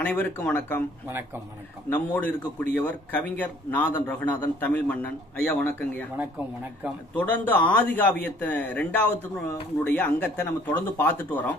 அனைவருக்கும் வணக்கம். வணக்கம் வணக்கம். நம்மோடு இருக்கக்கூடியவர் கவிஞர் நாதன் ரகுநாதன் தமிழ் மன்னன். ஐயா வணக்கங்கய்யா வணக்கம் வணக்கம். தொடர்ந்து ஆதிகாவியத்தை ரெண்டாவதுனுடைய அங்கத்தை நம்ம தொடர்ந்து பார்த்துட்டு வரோம்.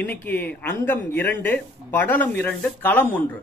இன்னைக்கு அங்கம் இரண்டு படலம் இரண்டு களம் ஒன்று.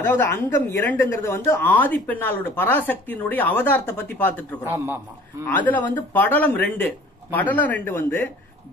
அதாவது அங்கம் இரண்டுங்கிறது வந்து ஆதி பெண்ணாளோட பராசக்தியினுடைய அவதாரத்தை பத்தி பார்த்துட்டு இருக்கிறோம். அதுல வந்து படலம் ரெண்டு. படலம் ரெண்டு வந்து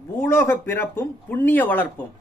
பூலோக பிறப்பும் புண்ணிய வளர்ப்பும்.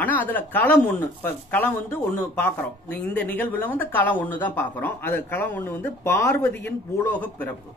ஆனா அதுல களம் ஒண்ணு. இப்ப களம் வந்து ஒண்ணு பாக்குறோம். இந்த நிகழ்வுல வந்து களம் ஒண்ணு தான் பாக்குறோம். அது களம் ஒண்ணு வந்து பார்வதியின் பூலோக பிறப்பு.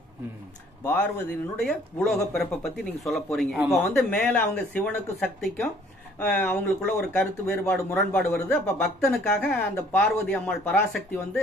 பார்வதியினுடைய பூலோக பிறப்பை பத்தி நீங்க சொல்ல போறீங்க. இப்ப வந்து மேல அவங்க சிவனுக்கும் சக்திக்கும் அவங்களுக்குள்ள ஒரு கருத்து வேறுபாடு முரண்பாடு வருது. அப்ப பக்தனுக்காக அந்த பார்வதி அம்மாள் பராசக்தி வந்து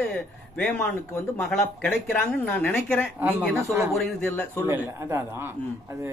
வேமானுக்கு வந்து மகளா கிடைக்கிறாங்கன்னு நான் நினைக்கிறேன். நீங்க என்ன சொல்ல போறீங்கன்னு தெரியல. சொல்லுங்க. அதான். அது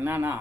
என்னன்னா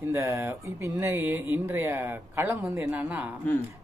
இந்த இப்ப இன்னைய இன்றைய களம் வந்து என்னன்னா.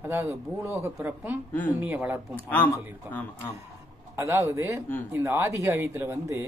அதாவது பூலோக பிறப்பும் புண்ணிய வளர்ப்பும் சொல்லியிருக்கோம். அதாவது. இந்த ஆதிகாவியத்துல வந்து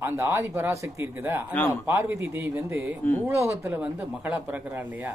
அந்த ஆதி பராசக்தி இருக்குதா? அந்த பார்வதி தேவி வந்து பூலோகத்துல வந்து மகளா பிறக்கிறா இல்லையா?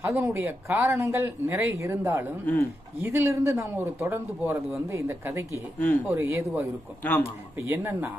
அதனுடைய காரணங்கள் நிறைய இருந்தாலும் ம். இதிலிருந்து நாம ஒரு தொடர்ந்து போறது வந்து இந்த கதைக்கு. ஒரு ஏதுவா இருக்கும். என்னன்னா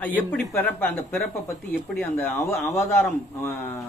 எப்படி பிறப்ப அந்த பிறப்பை பத்தி எப்படி அந்த அவ அவதாரம்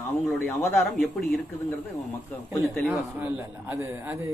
அவங்களுடைய அவதாரம் எப்படி இருக்குதுங்கிறது மக்கள் கொஞ்சம் தெளிவா இல்ல இல்ல அது அது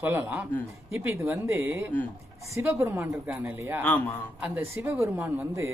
சொல்லலாம். இப்ப இது வந்து. சிவபெருமான் இருக்காங்க இல்லையா ஆமா அந்த சிவபெருமான் வந்து.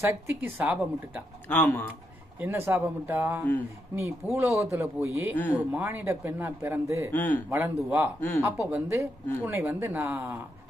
சக்திக்கு சாபமிட்டுட்டான் ஆமா என்ன சாபமிட்டா. நீ பூலோகத்துல போய் ஒரு மானிட பெண்ணா பிறந்து. வளர்ந்து வா. அப்ப வந்து உன்னை வந்து நான்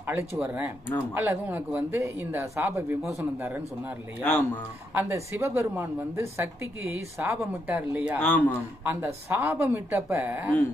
அழைச்சு வர்றேன். அல்லது உனக்கு வந்து இந்த சாப விமோசனம் தரேன்னு சொன்னார் இல்லையா? ஆமா. அந்த சிவபெருமான் வந்து சக்திக்கு சாபமிட்டார் இல்லையா? ஆமா. அந்த சாபமிட்டப்ப ம்.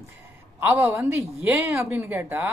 அவ வந்து ஏன் அப்படின்னு கேட்டா.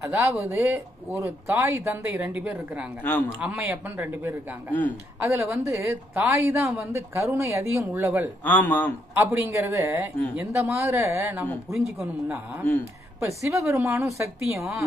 அதாவது ஒரு தாய் தந்தை ரெண்டு பேர் இருக்கிறாங்க. அம்மை அப்பன் ரெண்டு பேர் இருக்காங்க. அதுல வந்து தாய் தான் வந்து கருணை அதிகம் உள்ளவள். ஆமா. அப்படிங்கறத எந்த மாதிரி நம்ம புரிஞ்சுக்கணும்னா. இப்ப சிவபெருமானும் சக்தியும்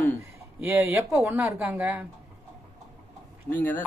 எ- எப்ப ஒன்னா இருக்காங்க.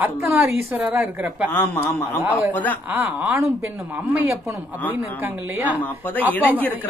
அர்த்தனார் ஈஸ்வரரா இருக்கிறப்ப. ஆமா ஆமா. அப்பதான் ஆணும் பெண்ணும் அம்மை அப்பனும் அப்படின்னு இருக்காங்க இல்லையா.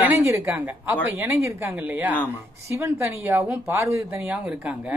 இணைஞ்சு இருக்காங்க அப்ப இணைஞ்சு இருக்காங்க இல்லையா? சிவன் தனியாவும் பார்வதி தனியாவும் இருக்காங்க.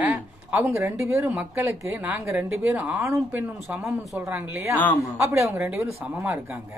அவங்க ரெண்டு பேரும் மக்களுக்கு நாங்க ரெண்டு பேரும் ஆணும் பெண்ணும் சமம்னு சொல்றாங்க இல்லையா? அப்படி அவங்க ரெண்டு பேரும் சமமா இருக்காங்க.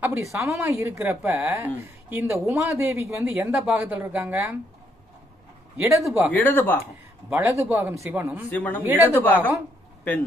அப்படி சமமா இருக்கிறப்ப இந்த உமாதேவிக்கு வந்து எந்த பாகத்துல இருக்காங்க? இடது பாகம். இடது பாகம். வலது பாகம் சிவனும் சிவனும் இடது பாகம் பெண்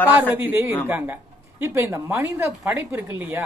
பார்வதி தேவி. இருக்காங்க. இப்ப இந்த மனித படைப்பு இருக்கு இல்லையா?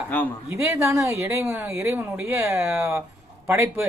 இதே தானே இறைவன் இறைவனுடைய படைப்பு.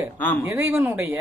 இறைவனுடைய.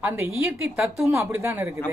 அந்த இயற்கை தத்துவம் அப்படித்தான் இருக்குது.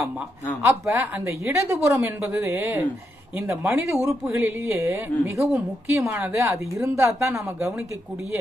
ஆமா. அப்ப அந்த இடதுபுறம் என்பது இந்த மனித உறுப்புகளிலேயே மிகவும் முக்கியமானது அது இருந்தா தான் நம்ம கவனிக்கக்கூடிய.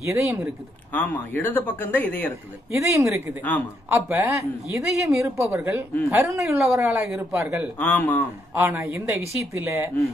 இதயம் இருக்குது. ஆமா இடது பக்கம் தான் இதயம் இருக்குது. இதயம் இருக்குது. ஆமா. அப்ப இதயம் இருப்பவர்கள் கருணையுள்ளவர்களாக இருப்பார்கள். ஆமா. ஆனா இந்த விஷயத்துல.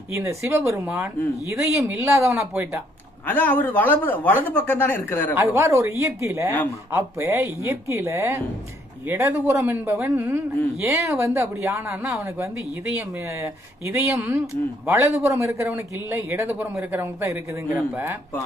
இந்த சிவபெருமான் இதயம் இல்லாதவனா போயிட்டான் அதான் அவர் வலது வலது பக்கம் தானே இருக்கிறாரு அது வார ஒரு இயற்கையில. அப்ப இயற்கையில இடதுபுறம் என்பவன் ஏன் வந்து அப்படி ஆனான்னா அவனுக்கு வந்து இதயம் இதயம் வலதுபுறம் இருக்கிறவனுக்கு இல்ல இடதுபுறம் இருக்கிறவனுக்கு தான் இருக்குதுங்கிறப்ப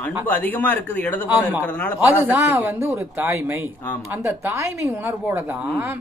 அன்பு அதிகமா இருக்குது இடது பக்கம் ஆமா. இருக்கிறதுனால அதுதான். வந்து ஒரு தாய்மை. அந்த தாய்மை உணர்வோட தான்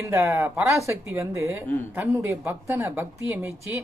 இந்த பராசக்தி வந்து. தன்னுடைய பக்தனை பக்தியை மெச்சி.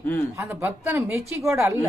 அந்த பக்தனை மெச்சி கூட அல்ல.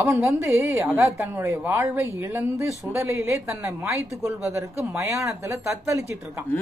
அவன் வந்து அதாவது தன்னுடைய வாழ்வை இழந்து சுடலையிலே தன்னை மாய்த்து கொள்வதற்கு மயானத்துல தத்தளிச்சிட்டு இருக்கான்.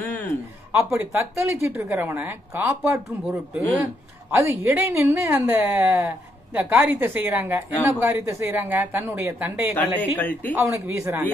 அப்படி தத்தளிச்சிட்டு இருக்கிறவனை காப்பாற்றும் பொருட்டு அது இடை நின்னு அந்த இந்த காரியத்தை செய்யறாங்க என்ன காரியத்தை செய்யறாங்க தன்னுடைய தண்டையை கழட்டி அவனுக்கு வீசுறாங்க.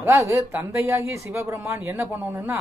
அதாவது தந்தையாகிய சிவபெருமான் என்ன பண்ணணும்னா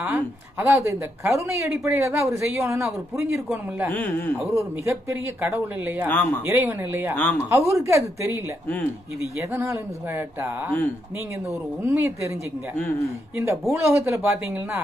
அதாவது இந்த கருணை அடிப்படையில தான் அவர் செய்யணும்னு அவர் புரிஞ்சிருக்கணும்ல. ம், ம். அவர் ஒரு மிகப்பெரிய கடவுள் இல்லையா? இறைவன் இல்லையா? அவருக்கு அது தெரியல. இது எதனாலன்னு கேட்டா. நீங்க இந்த ஒரு உண்மையை தெரிஞ்சுக்கங்க. இந்த பூலோகத்துல பாத்தீங்கன்னா.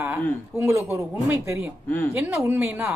உங்களுக்கு ஒரு உண்மை தெரியும். என்ன உண்மைன்னா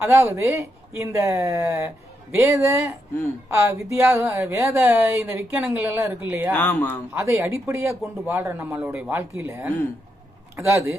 அதாவது இந்த வேத வித்யா வேத இந்த விக்கணங்கள் எல்லாம் இருக்கு இல்லையா அதை அடிப்படையா கொண்டு வாழ்ற நம்மளுடைய வாழ்க்கையில. அதாவது.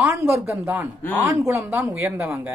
ஆண் வர்க்கம் தான் ஆண் குலம் தான் உயர்ந்தவங்க.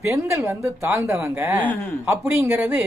பெண்கள் வந்து தாழ்ந்தவங்க. அப்படிங்கறது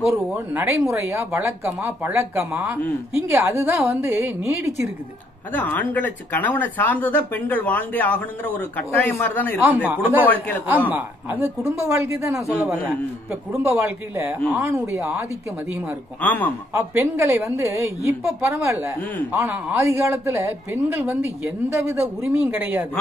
ஒரு நடைமுறையா வழக்கமா பழக்கமா. இங்க அதுதான் வந்து நீடிச்சிருக்குது அது ஆண்களை கணவனை சார்ந்துதான் பெண்கள் வாழ்ந்தே ஆகணுங்கிற ஒரு கட்டாயம் மாதிரி தானே குடும்ப வாழ்க்கையில. ஆமா. அது குடும்ப வாழ்க்கை தான் நான் சொல்ல வர்றேன். ம். இப்ப குடும்ப வாழ்க்கையில ஆணுடைய ஆதிக்கம் அதிகமா இருக்கும். ஆமா பெண்களை வந்து இப்ப பரவாயில்ல. ஆனா ஆதி காலத்துல பெண்கள் வந்து எந்தவித உரிமையும் கிடையாது.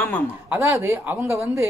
அதாவது அவங்க வந்து.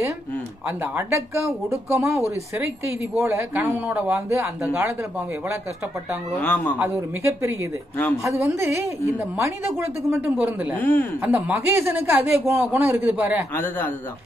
அந்த அடக்க ஒடுக்கமா ஒரு சிறை கைதி போல கணவனோட வாழ்ந்து அந்த காலத்துல பாவம் எவ்வளவு கஷ்டப்பட்டாங்களோ அது ஒரு மிகப்பெரிய இது. அது வந்து இந்த மனித குலத்துக்கு மட்டும் ம். அந்த மகேசனுக்கு அதே குணம் இருக்குது பாரு. அதுதான் அதுதான்.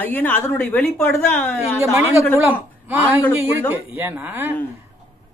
ஏன்னா அதனுடைய வெளிப்பாடுதான் இங்க அந்த மனித குலம். இங்க இருக்கு. ஏன்னா.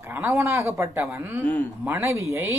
கணவனாகப்பட்டவன். மனைவியை.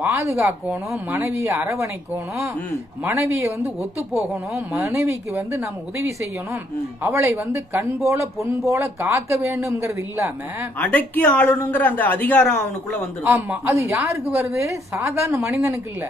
பாதுகாக்கணும் மனைவியை அரவணைக்கணும். மனைவியை வந்து ஒத்து போகணும் மனைவிக்கு வந்து நம்ம உதவி செய்யணும். அவளை வந்து கண் போல பொன் போல காக்க வேண்டும்ங்கிறது இல்லாம அடக்கி ஆளணுங்கிற அந்த அதிகாரம் அவனுக்குள்ள வந்துருது ஆமா அது யாருக்கு வருது சாதாரண மனிதனுக்கு இல்ல.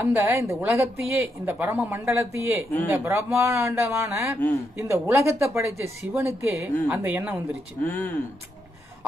அந்த இந்த உலகத்தையே இந்த பரம மண்டலத்தையே இந்த பிரம்மாண்டமான. இந்த உலகத்தை படைச்ச சிவனுக்கே அந்த எண்ணம் வந்துருச்சு.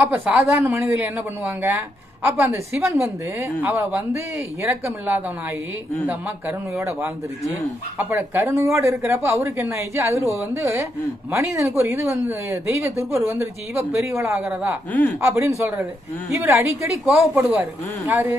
அப்ப சாதாரண மனிதர்கள் என்ன பண்ணுவாங்க? அப்ப அந்த சிவன் வந்து அவ வந்து இரக்கம் இல்லாதவனாகி இந்த அம்மா கருணையோட வாழ்ந்துருச்சு. அப்ப கருணையோட இருக்கிறப்ப அவருக்கு என்ன ஆயிடுச்சு? அதுல வந்து மனிதனுக்கு ஒரு இது வந்து தெய்வத்திற்கு ஒரு வந்துருச்சு. இவ பெரியவளா ஆகிறதா. அப்படின்னு சொல்றது. இவர் அடிக்கடி கோவப்படுவாரு. யாரு?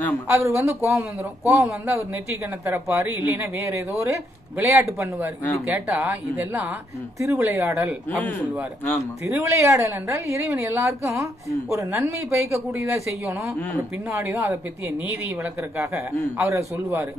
ஆமா. அவர் வந்து கோவம் வந்துரும். கோவம் வந்து அவர் நெற்றி கண்ணை திறப்பாரு. இல்லைன்னா வேற ஏதோ ஒரு விளையாட்டு பண்ணுவார். இது கேட்டா இதெல்லாம் திருவிளையாடல் அப்படின்னு சொல்லுவாரு. திருவிளையாடல் என்றால் இறைவன் எல்லாருக்கும் ஒரு நன்மை பயக்கக்கூடியதா செய்யணும். பின்னாடிதான் அதை பத்திய நீதி விளக்கறதுக்காக அவரை சொல்லுவாரு.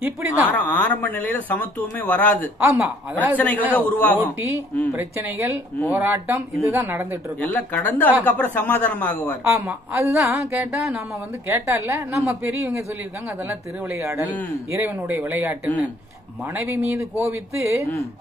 இப்படிதான். ஆரம்- ஆரம்ப நிலையில சமத்துவமே வராது. ஆமா. அதாவது உருவாகும். போட்டி பிரச்சனைகள் போராட்டம் இதுதான் நடந்துட்டு இருக்கும். எல்லாம் கடந்து அதுக்கப்புறம் சமாதானம் ஆகுவார் ஆமா. அதுதான் கேட்டா நம்ம வந்து கேட்டா இல்ல நம்ம பெரியவங்க சொல்லியிருக்காங்க அதெல்லாம் திருவிளையாடல். இறைவனுடைய விளையாட்டுன்னு. மனைவி மீது கோவித்து.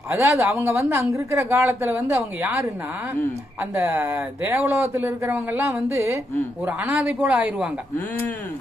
அதாவது அவங்க வந்து அங்க இருக்கிற காலத்துல வந்து அவங்க யாருன்னா. அந்த தேவலோகத்துல இருக்கிறவங்க எல்லாம் வந்து. ஒரு அனாதை போல ஆயிருவாங்க.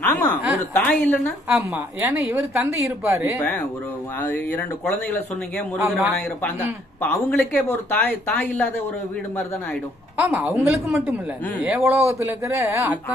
ஆமா ஒரு தாய் இல்லைன்னா ஆமா ஏன்னா இவர் தந்தை இருப்பாரு ஒரு இரண்டு குழந்தைகளை சொன்னீங்க முருகன் விநாயகர் அவங்களுக்கே இப்ப ஒரு தாய் தாய் இல்லாத ஒரு வீடு மாதிரி தானே ஆயிடும் ஆமா அவங்களுக்கு மட்டும் இல்ல. தேவலோகத்துல இருக்கிற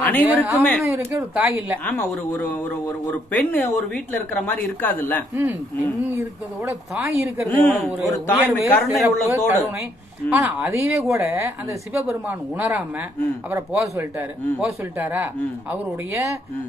அனைவருக்குமே. அனைவருக்கும் ஒரு தாய் இல்ல. ஆமா ஒரு ஒரு ஒரு ஒரு ஒரு பெண் ஒரு வீட்டுல இருக்கிற மாதிரி இருக்காதுல்ல? ம், பெண் இருக்கிறதோட தாய் இருக்கிறது ஒரு உயர்வு, கருணை சிறப்பு, உள்ளத்தோடு. ஆனா அதையவே கூட அந்த சிவபெருமான் உணராம. அவரை போக சொல்லிட்டாரு போக சொல்லிட்டாரா. அவருடைய.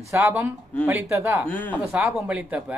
சாபம் பலித்ததா ம். அப்ப சாபம் பலித்தப்ப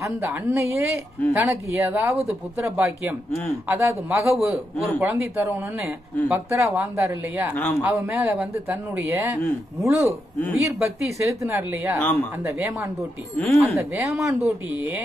அந்த அன்னையே தனக்கு ஏதாவது புத்திர பாக்கியம். அதாவது மகவு ஒரு குழந்தை தரணும்னு பக்தரா வாழ்ந்தார் இல்லையா ஆமா. அவ மேல வந்து தன்னுடைய. முழு உயிர் பக்தி செலுத்தினார் இல்லையா. அந்த வேமான் தோட்டி. அந்த வேமான் தோட்டியே.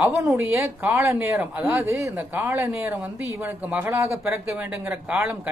அவனுடைய கால நேரம் அதாவது இந்த கால நேரம் வந்து இவனுக்கு மகளாக பிறக்க வேண்டுங்கிற காலம்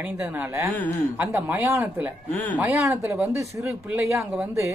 ம். அந்த மயானத்துல. மயானத்துல வந்து சிறு பிள்ளையா அங்க வந்து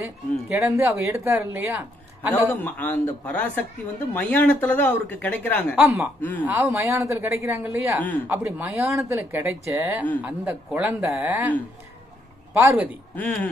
கிடந்து அவ எடுத்தார் இல்லையா அதாவது அந்த பராசக்தி வந்து மயானத்துலதான் அவருக்கு கிடைக்கிறாங்க ஆமா அவ மயானத்துல கிடைக்கிறாங்க இல்லையா. அப்படி மயானத்துல கிடைச்ச. அந்த குழந்தை. பார்வதி.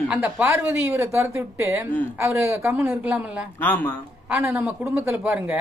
அந்த பார்வதி இவரை துரத்தி விட்டு அவரு கம்முன்னு இருக்கலாம்ல ஆமா ஆனா நம்ம குடும்பத்துல பாருங்க.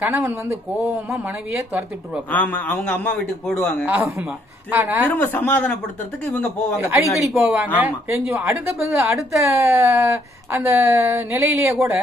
கணவன் வந்து கோவமா மனைவியே துரத்தி விட்டுருவாங்க ஆமா அவங்க அம்மா வீட்டுக்கு போடுவாங்க ஆமா ஆனா திரும்ப சமாதானப்படுத்துறதுக்கு இவங்க போவாங்க அடிக்கடி. போவாங்க ஆமா. கெஞ்சும் அடுத்த அடுத்த அந்த நிலையிலேயே கூட.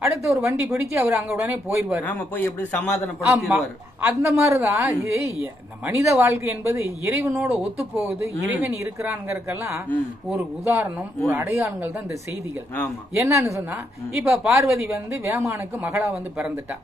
அடுத்த ஒரு வண்டி பிடிச்சு அவர் அங்க உடனே போயிருவாரு ஆமா போய் எப்படி ஆமா சமாதானப்படுத்திடுவாரு அந்த மாதிரிதான் இது இந்த மனித வாழ்க்கை என்பது இறைவனோட ஒத்து போகுது இறைவன் இருக்கிறான்ங்கறதுக்கெல்லாம் ம். ஒரு உதாரணம் ஒரு அடையாளங்கள் தான் இந்த செய்திகள் என்னன்னு சொன்னா இப்ப பார்வதி வந்து வேமானுக்கு மகளா வந்து பிறந்துட்டா.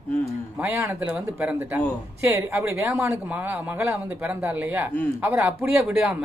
மயானத்துல வந்து பிறந்துட்டா. சரி அப்படி வேமானுக்கு மக- மகளா வந்து பிறந்தா இல்லையா. அவரை அப்படியே விடாம.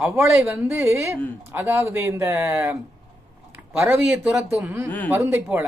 அவளை வந்து. அதாவது இந்த பறவையை துரத்தும் பருந்தை போல.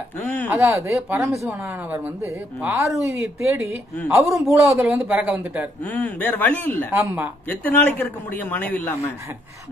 அதாவது பரமசிவனானவர் வந்து பார்வதியை தேடி அவரும் பூலோகத்துல வந்து பிறக்க வந்துட்டார். வேற வழி இல்ல. ஆமா. எத்தனை நாளைக்கு இருக்க முடியும் மனைவி இல்லாம?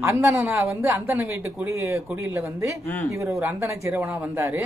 அந்தனா வந்து அந்தன வீட்டு குடி குடியில வந்து. இவர் ஒரு அந்தன சிறுவனா வந்தாரு.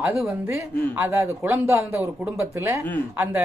அது வந்து. அதாவது குளம் தாழ்ந்த ஒரு குடும்பத்துல. அந்த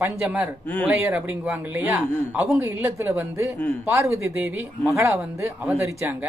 பஞ்சமர் புலையர் அப்படிங்குவாங்க இல்லையா. அவங்க இல்லத்துல வந்து. பார்வதி தேவி மகளா வந்து அவதரிச்சாங்க.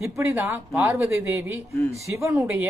இப்படிதான் பார்வதி தேவி ம். சிவனுடைய.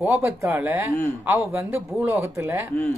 கோபத்தால. அவ வந்து பூலோகத்துல.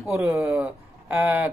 ஒரு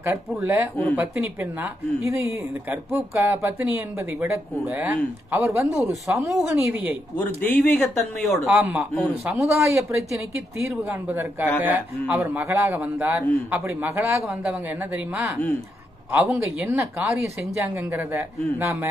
கற்புள்ள ஒரு பத்தினி பெண்ணா. இது இந்த கற்பு பத்தினி என்பதை விட கூட அவர் வந்து ஒரு சமூக நீதியை ஒரு தெய்வீக தன்மையோடு. ஆமா ஒரு சமுதாய பிரச்சனைக்கு தீர்வு காண்பதற்காக அவர் மகளாக வந்தார். அப்படி மகளாக வந்தவங்க என்ன தெரியுமா. அவங்க என்ன காரியம் செஞ்சாங்கங்கிறத நாம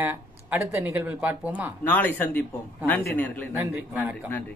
அடுத்த நிகழ்வில் பார்ப்போமா? நாளை சந்திப்போம். நன்றி நேர்களே நன்றி, நன்றி வணக்கம். நன்றி.